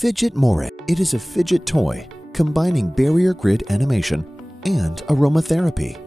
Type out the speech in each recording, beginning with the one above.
Fidget Moire. It is a fidget toy combining barrier grid animation and aromatherapy.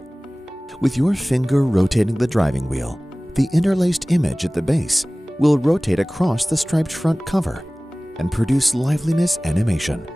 With your finger rotating the driving wheel, the interlaced image at the base will rotate across the striped front cover and produce liveliness animation.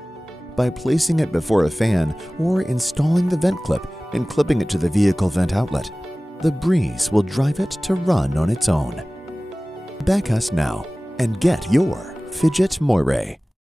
By placing it before a fan or installing the vent clip and clipping it to the vehicle vent outlet, the breeze will drive it to run on its own. Back us now and get your Fidget Moire.